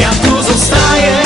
Ja tu zostaję,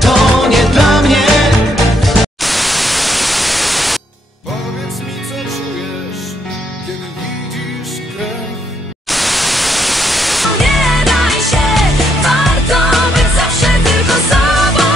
to nie dla mnie. Powiedz mi co czujesz, kiedy widzisz krew? Nie daj się, warto być zawsze tylko sobą.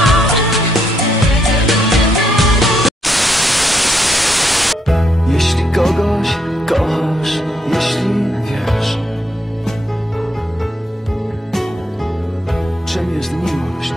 Jeśli kogoś kochasz, jeśli wiesz czym jest miłość,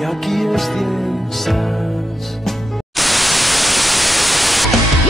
jaki jest jej sens.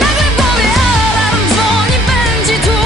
Nagle powie alarm, dzwoni, będzie tu,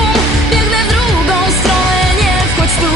biegnę w drugą stronę, nie wchodź tu.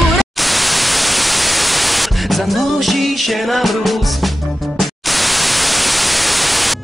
Zanosi się na mróz.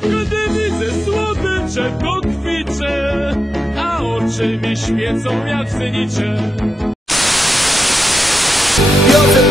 Kiedy widzę słodycze, kotwicze, a oczy mi świecą jak synicze. Józef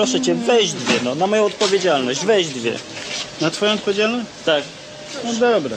Proszę cię, weź dwie, no, na moją odpowiedzialność, weź dwie. Na twoją odpowiedzialność? Tak. No dobra.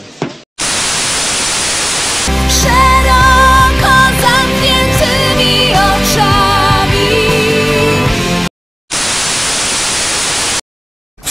Szeroko zamkniętymi oczami.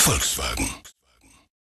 Volkswagen.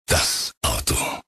Das Auto.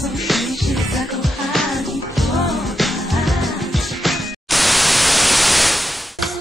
Się zakochani.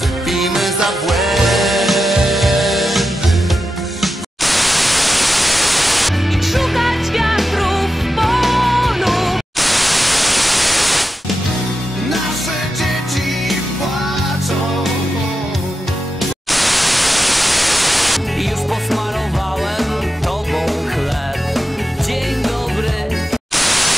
Wypijmy za.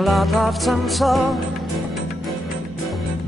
Latawcem, co?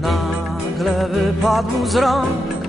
Nagle wypadł z rąk